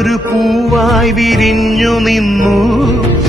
നിങ്ങളൊരു പൂവായി വിരിഞ്ഞു നിന്നു.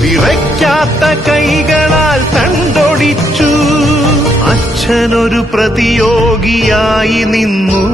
വിറയ്ക്കാത്ത കൈകളാൽ തണ്ടൊടിച്ചു. അച്ഛനൊരു പ്രതിയോഗിയായി നിന്നു.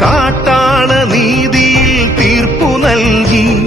കാട്ടാള നീതിയിൽ തീർപ്പു നൽകി.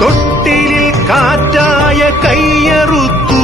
തൊട്ടിലിൽ കാറ്റായ കയ്യറുത്തു.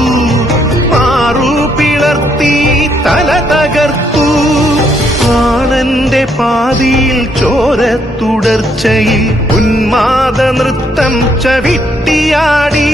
മാറു പിളർത്തി തല തകർത്തു. ആണന്റെ പാതിയിൽ ചോര തുടർച്ചയിൽ ഉന്മാദ നൃത്തം ചവിട്ടിയാടി.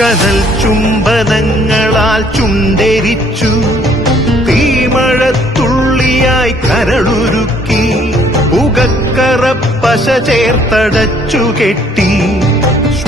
കനൽ ചുംബനങ്ങളാൽ ചുണ്ടരിച്ചു. തീമഴത്തുള്ളിയായി കരളുരുക്കി. ഉകക്കറപ്പശ ചേർത്തടച്ചു കെട്ടി.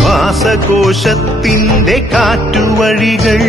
ശ്വാസകോശത്തിന്റെ കാറ്റുവഴികൾ.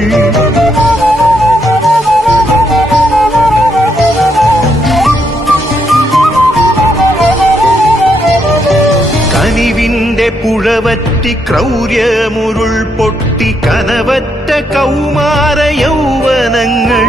കനിവിന്റെ പുഴവറ്റി ക്രൗര്യമുരുൾ പൊട്ടി കനവറ്റ കൗമാര യൗവനങ്ങൾ.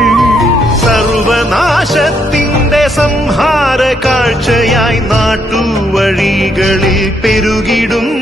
സർവനാശത്തിന്റെ സംഹാര കാഴ്ചയായി നാട്ടുവഴികളിൽ പെരുകിടുന്നു